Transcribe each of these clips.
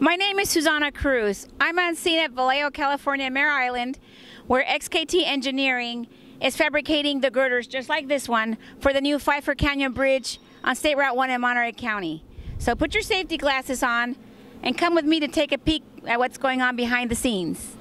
My name is Susana Cruz. I'm on scene at Vallejo, California, Mare Island, where XKT Engineering is fabricating the girders just like this one for the new Pfeiffer Canyon Bridge on State Route 1 in Monterey County. So put your safety glasses on and come with me to take a peek at what's going on behind the scenes.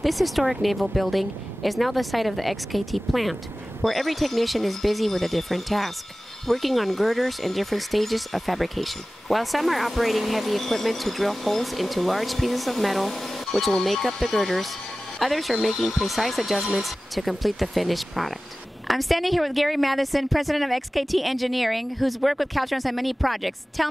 This historic naval building is now the site of the XKT plant, where every technician is busy with a different task, working on girders in different stages of fabrication. While some are operating heavy equipment to drill holes into large pieces of metal, which will make up the girders, others are making precise adjustments to complete the finished product. I'm standing here with Gary Mathison, president of XKT Engineering, who's worked with Caltrans on many projects. Tell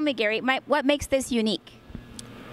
me, Gary, my, what makes this unique?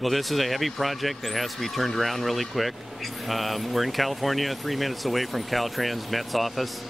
Well, this is a heavy project that has to be turned around really quick. Um, we're in California, three minutes away from Caltrans Met's office,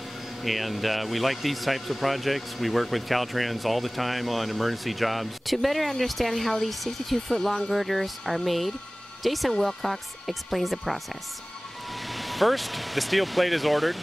and uh, we like these types of projects. We work with Caltrans all the time on emergency jobs. To better understand how these 62 foot long girders are made, Jason Wilcox explains the process. First, the steel plate is ordered.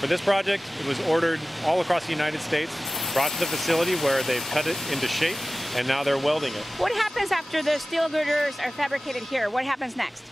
For this project, it was ordered all across the United States, brought to the facility where they've cut it into shape, and now they're welding it. What happens after the steel girders are fabricated here? What happens next?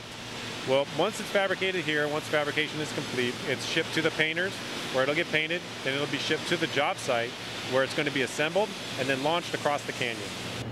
Well, once it's fabricated here, once fabrication is complete, it's shipped to the painters where it'll get painted, then it'll be shipped to the job site where it's going to be assembled and then launched across the canyon.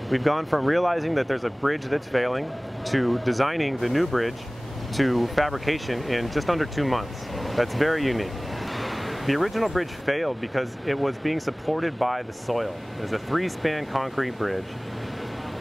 We've gone from realizing that there's a bridge that's failing to designing the new bridge to fabrication in just under two months. That's very unique. The original bridge failed because it was being supported by the soil. There's a three-span concrete bridge.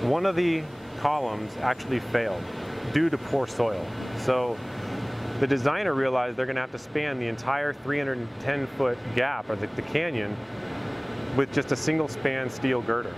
One of the columns actually failed due to poor soil. So the designer realized they're going to have to span the entire 310 foot gap or the, the canyon with just a single span steel girder.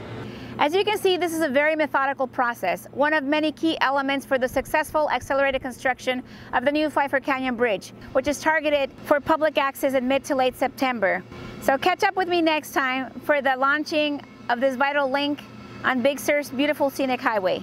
As you can see, this is a very methodical process, one of many key elements for the successful accelerated construction of the new Pfeiffer Canyon Bridge, which is targeted for public access in mid to late September. So catch up with me next time for the launching of this vital link on Big Sur's beautiful scenic highway.